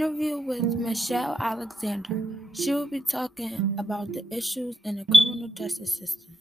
interview with Michelle Alexander. She will be talking about the issues in the criminal justice system.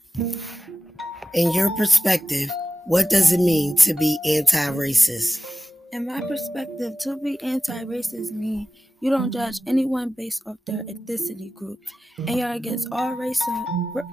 In your perspective, what does it mean to be anti racist? In my perspective, to be anti racist means you don't judge anyone based off their ethnicity group, and you're against all racism,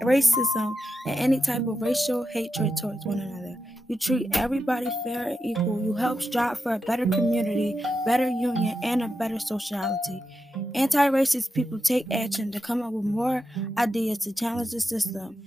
racism and any type of racial hatred towards one another. You treat everybody fair and equal. You help strive for a better community, better union, and a better sociality. Anti racist people take action to come up with more ideas to challenge the system.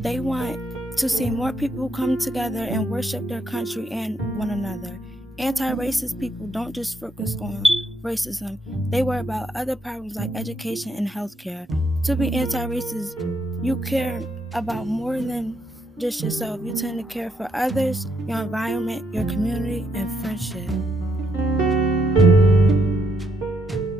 They want to see more people come together and worship their country and one another. Anti racist people don't just focus on racism, they worry about other problems like education and healthcare. To be anti racist, you care about more than just yourself. You tend to care for others, your environment, your community, and friendship.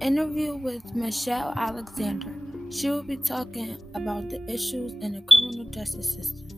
Interview with Michelle Alexander. She will be talking about the issues in the criminal justice system.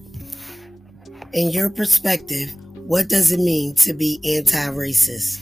In your perspective, what does it mean to be anti racist?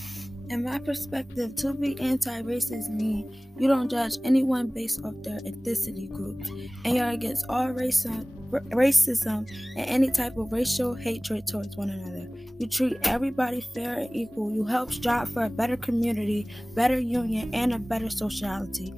In my perspective, to be anti racist means you don't judge anyone based off their ethnicity group, and you're against all racism, racism and any type of racial hatred towards one another. You treat everybody fair and equal. You help strive for a better community, better union, and a better sociality.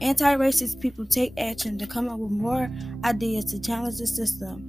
Anti racist people take action to come up with more ideas to challenge the system.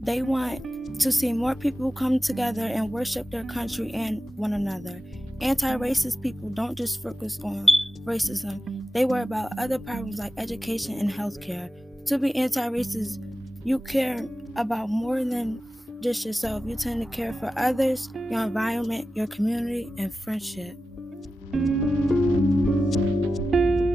They want to see more people come together and worship their country and one another. Anti racist people don't just focus on racism, they worry about other problems like education and healthcare. To be anti racist, you care about more than just yourself. You tend to care for others, your environment, your community, and friendship.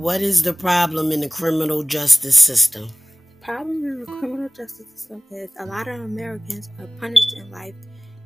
What is the problem in the criminal justice system? The problem in the criminal justice system is a lot of Americans are punished in life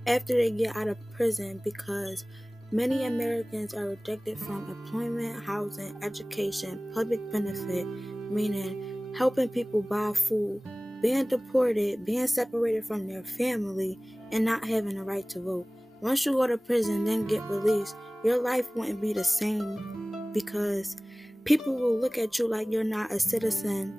after they get out of prison because many Americans are rejected from employment, housing, education, public benefit, meaning helping people buy food, being deported, being separated from their family, and not having the right to vote. Once you go to prison, then get released, your life wouldn't be the same because people will look at you like you're not a citizen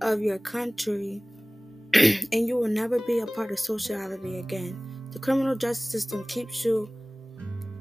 of your country and you will never be a part of sociality again. The criminal justice system keeps you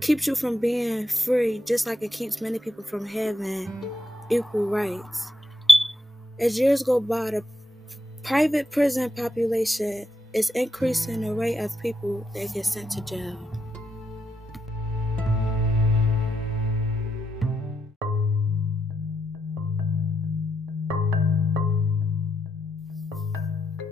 keeps you from being free just like it keeps many people from having equal rights. As years go by, the private prison population is increasing the rate of people that get sent to jail.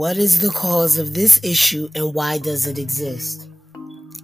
What is the cause of this issue and why does it exist?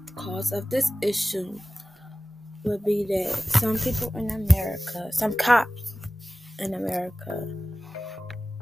The cause of this issue would be that some people in America, some cops in America,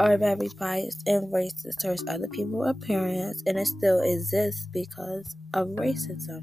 are very biased and racist towards other people's appearance, and it still exists because of racism.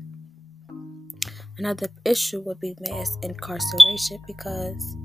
Another issue would be mass incarceration because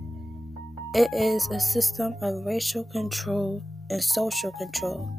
it is a system of racial control and social control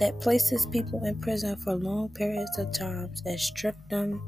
that places people in prison for long periods of time and strip them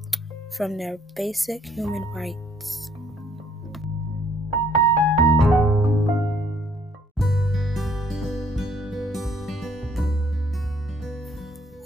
from their basic human rights.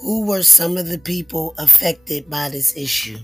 Who were some of the people affected by this issue?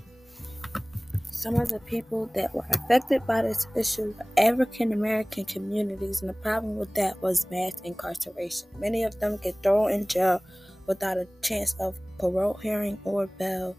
Some of the people that were affected by this issue were African American communities, and the problem with that was mass incarceration. Many of them get thrown in jail without a chance of parole hearing or bail.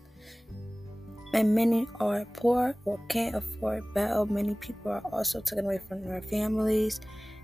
And many are poor or can't afford bail. Many people are also taken away from their families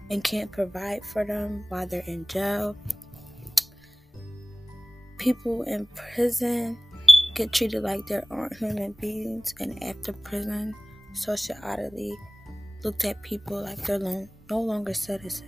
and can't provide for them while they're in jail. People in prison get treated like they aren't human beings, and after prison, society looked at people like they're no longer citizens.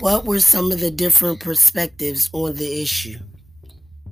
What were some of the different perspectives on the issue?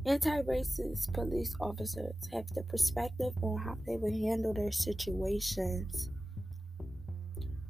Anti racist police officers have the perspective on how they would handle their situations.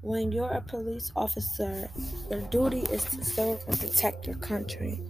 When you're a police officer, your duty is to serve and protect your country.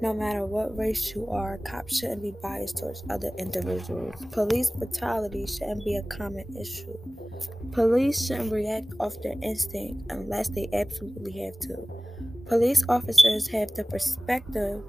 No matter what race you are, cops shouldn't be biased towards other individuals. Police brutality shouldn't be a common issue. Police shouldn't react off their instinct unless they absolutely have to. Police officers have the perspective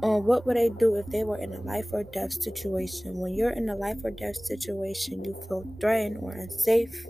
on what would they do if they were in a life or death situation. When you're in a life or death situation, you feel threatened or unsafe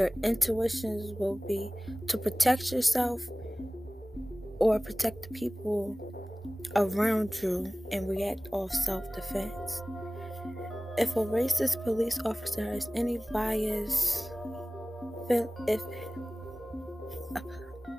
your intuitions will be to protect yourself or protect the people around you and react off self defense. If a racist police officer has any bias, if a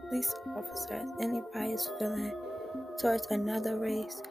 police officer has any bias feeling towards another race,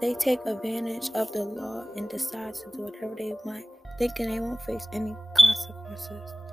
they take advantage of the law and decide to do whatever they want, thinking they won't face any consequences.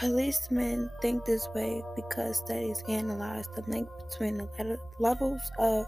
Policemen think this way because studies analyze the link between the levels of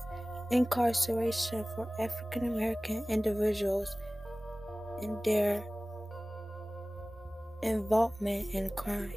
incarceration for African American individuals and their involvement in crime.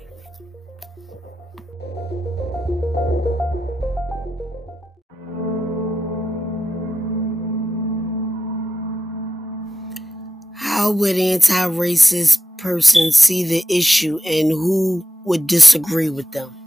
How would anti racist person see the issue and who would disagree with them?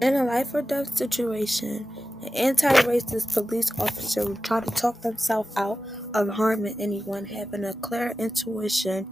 In a life or death situation, an anti racist police officer would try to talk themselves out of harming anyone having a clear intuition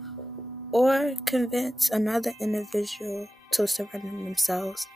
or convince another individual to surrender themselves.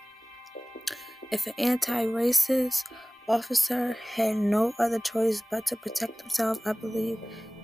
If an anti racist officer had no other choice but to protect themselves, I believe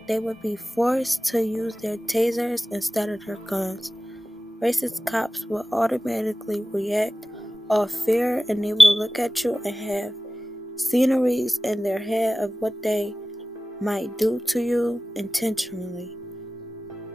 they would be forced to use their tasers instead of their guns. Racist cops will automatically react off fear and they will look at you and have sceneries in their head of what they might do to you intentionally.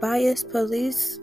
Biased police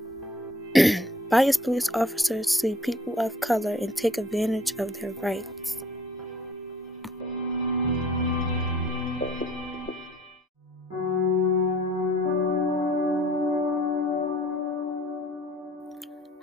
biased police officers see people of color and take advantage of their rights.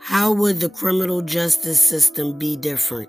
How would the criminal justice system be different?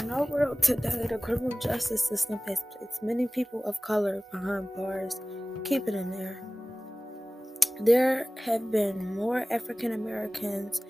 In our world today, the criminal justice system has placed many people of color behind bars, keeping them there. There have been more African Americans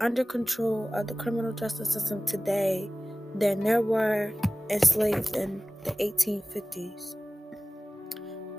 under control of the criminal justice system today than there were enslaved in the 1850s.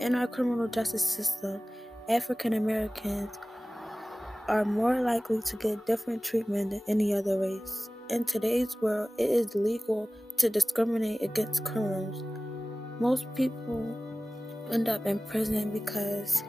In our criminal justice system, African Americans are more likely to get different treatment than any other race. In today's world, it is legal to discriminate against criminals. Most people end up in prison because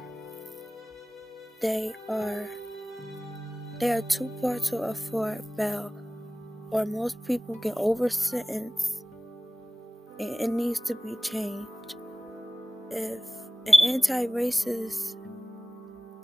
they are they are too poor to afford bail or most people get over sentenced and it needs to be changed. If an anti-racist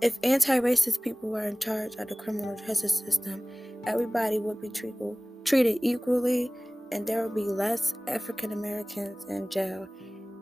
if anti-racist people were in charge of the criminal justice system, everybody would be treated treated equally and there would be less African Americans in jail.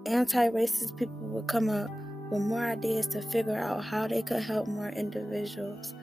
Anti-racist people would come up with more ideas to figure out how they could help more individuals.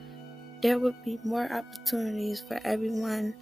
There would be more opportunities for everyone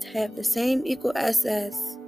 to have the same equal access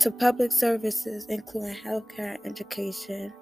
to public services, including healthcare and education.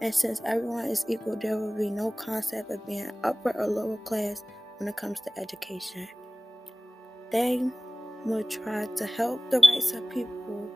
And since everyone is equal, there will be no concept of being upper or lower class when it comes to education. They will try to help the rights of people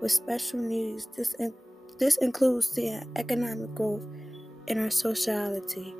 with special needs. This, in, this includes seeing economic growth in our sociality.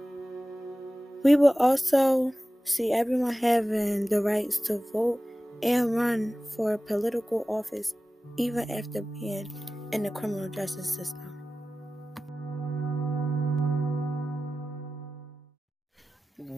We will also see everyone having the rights to vote and run for political office even after being in the criminal justice system.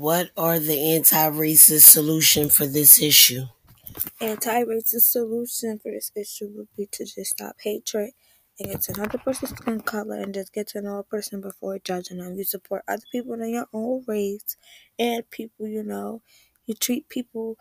What are the anti-racist solution for this issue? Anti-racist solution for this issue would be to just stop hatred and get to know the person's skin color and just get to know a person before judging them. You support other people in your own race and people you know. You treat people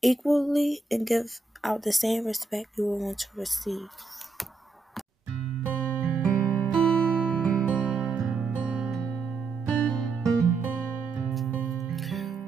equally and give out the same respect you will want to receive.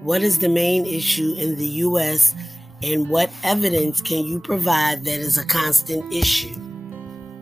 What is the main issue in the U.S., and what evidence can you provide that is a constant issue?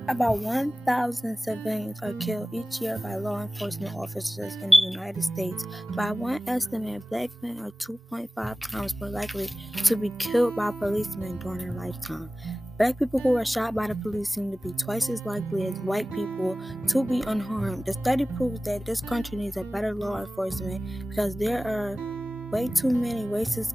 About 1,000 civilians are killed each year by law enforcement officers in the United States. By one estimate, black men are 2.5 times more likely to be killed by policemen during their lifetime. Black people who are shot by the police seem to be twice as likely as white people to be unharmed. The study proves that this country needs a better law enforcement because there are way too many racist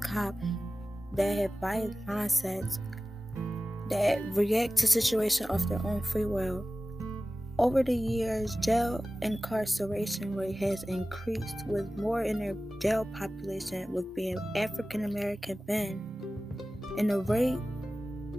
cops that have biased mindsets that react to situations of their own free will. Over the years, jail incarceration rate has increased, with more in their jail population with being African American men, and the rate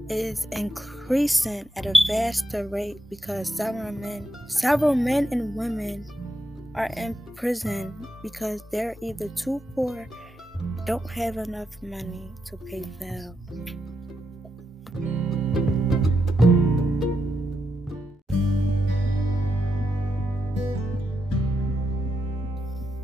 is increasing at a faster rate because several men, several men and women are in prison because they're either too poor don't have enough money to pay bail.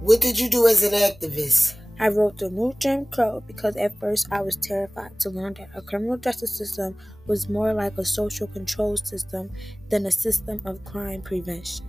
What did you do as an activist? I wrote the new Jim Crow because at first I was terrified to learn that our criminal justice system was more like a social control system than a system of crime prevention.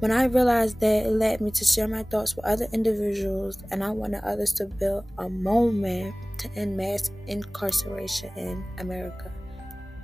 When I realized that, it led me to share my thoughts with other individuals, and I wanted others to build a moment to end mass incarceration in America.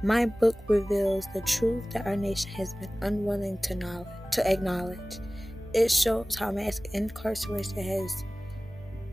My book reveals the truth that our nation has been unwilling to, knowledge, to acknowledge. It shows how mass incarceration has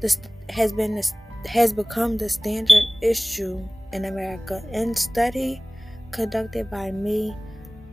this has been this, has become the standard issue in America. In study conducted by me,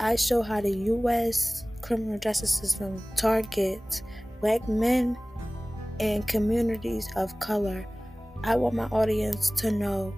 I show how the U.S criminal justice system targets black men and communities of color. I want my audience to know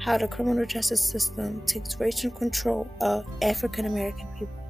how the criminal justice system takes racial control of African American people.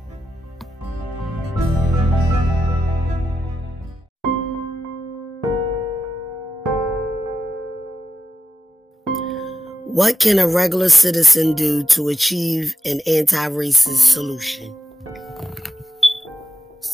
What can a regular citizen do to achieve an anti racist solution?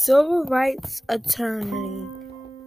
Civil rights attorney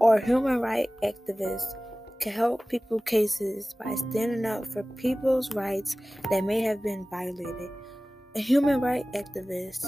or human rights activist can help people cases by standing up for people's rights that may have been violated. A human rights activist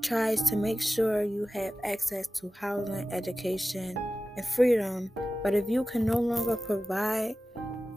tries to make sure you have access to housing, education, and freedom, but if you can no longer provide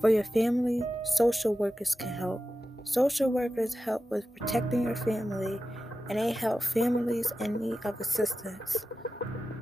for your family, social workers can help. Social workers help with protecting your family and they help families in need of assistance.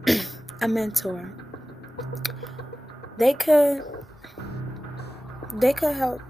a mentor. They could they could help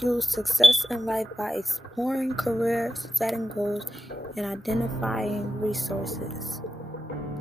you success in life by exploring careers, setting goals, and identifying resources.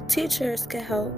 Teachers can help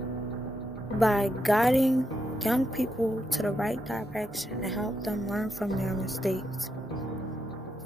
by guiding young people to the right direction and help them learn from their mistakes.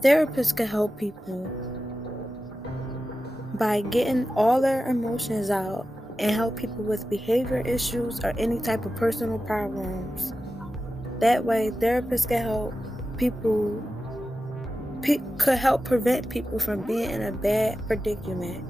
Therapists can help people by getting all their emotions out and help people with behavior issues or any type of personal problems. That way, therapists can help people pe- could help prevent people from being in a bad predicament.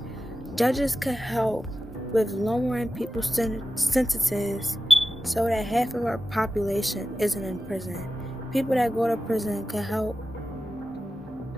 Judges could help with lowering people's sen- sentences so that half of our population isn't in prison. People that go to prison could help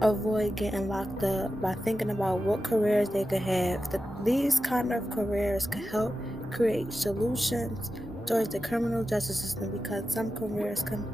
avoid getting locked up by thinking about what careers they could have. The, these kind of careers can help create solutions towards the criminal justice system because some careers can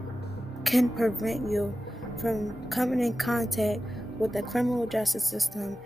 can prevent you from coming in contact with the criminal justice system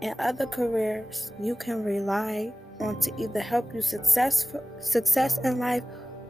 and other careers you can rely on to either help you success success in life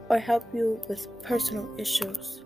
or help you with personal issues.